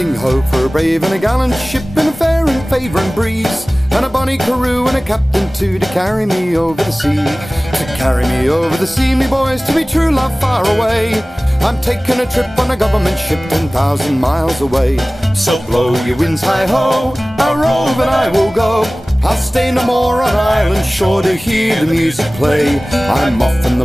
Sing ho for a brave and a gallant ship in a fair and favouring breeze, and a bonny crew and a captain too to carry me over the sea. To carry me over the sea, me boys, to be true love far away. I'm taking a trip on a government ship 10,000 miles away. So blow your winds high ho, I'll rove and I will go. I'll stay no more on Ireland's shore to hear the music play. I'm off in the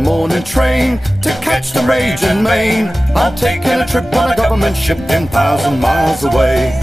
morning train to catch the raging main. I'm taking a trip on a government ship 10,000 miles away.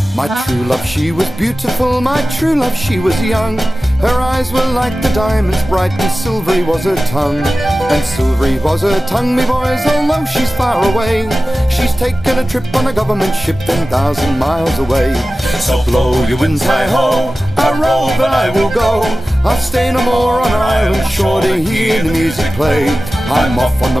My true love, she was beautiful, my true love, she was young. Her eyes were like the diamonds, bright and silvery was her tongue. And silvery was her tongue, me boys, although she's far away. She's taken a trip on a government ship 10,000 miles away. So blow your winds high ho, I roll, but I will go. I'll stay no more on Ireland's shore to hear the music play. I'm off on the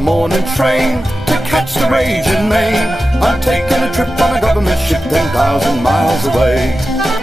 morning train to catch the raging main. I'm taking a trip on a government ship 10,000 miles away.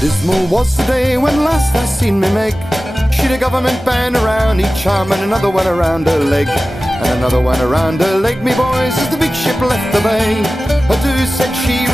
Dismal was the day when last I seen me Meg. She'd a government band around each arm and another one around her leg. And another one around her leg, me boys, as the big ship left the bay. A do said she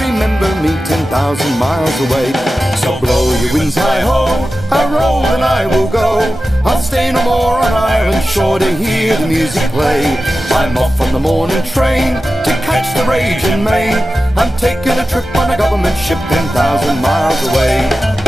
10,000 miles away. So blow your winds high ho, I roll and I will go. I'll stay no more on Ireland's shore to hear the music play. I'm off on the morning train to catch the raging main. I'm taking a trip on a government ship 10,000 miles away.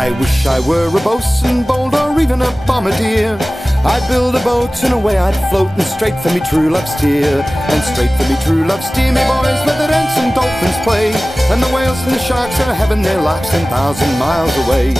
I wish I were a bosun bold or even a bombardier. I'd build a boat and away I'd float and straight for me true love steer. And straight for me true love steer, me boys, let the dancing dolphins play. And the whales and the sharks are having their larks ten thousand miles away.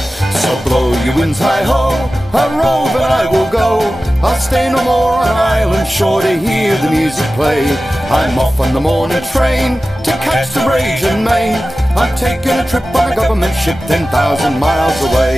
So blow your winds high ho, I'll rove and I will go. I'll stay no more on Ireland's shore to hear the music play. I'm off on the morning train to catch the raging main. I'm taking a trip on a government ship 10,000 miles away.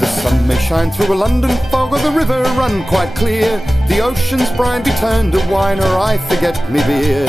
The sun may shine through a London fog or the river run quite clear. The ocean's brine be turned to wine or I forget me beer.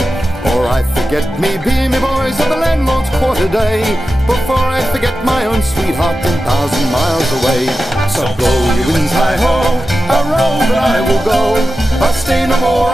Or I forget me beer, me boys, at the landlord's quarter day. Before I forget my own sweetheart 10,000 miles away. So blow your winds high ho, I roll but I will go. I'll stay no more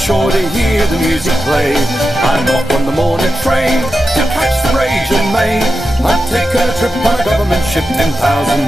shore to hear the music play. I'm off on the morning train to catch the raging main. I'm taking a trip on a government ship 10,000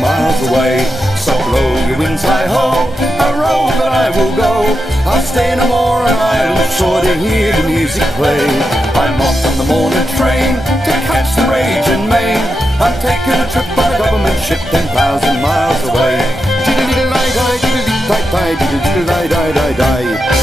miles away. So blow your winds high ho, I row but I will go. I'll stay no more on Ireland's shore to hear the music play. I'm off on the morning train to catch the raging main. I'm taking a trip on a government ship 10,000 miles away. Diddle-diddle-die-die, diddle-dee-die-die, diddle-diddle-die-die-die-die.